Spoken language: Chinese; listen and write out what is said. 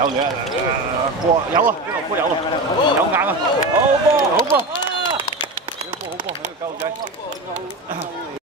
有嘅，過有啊，呢個波有啊，有眼啊，好波，好波，呢波好波，呢個鳩仔。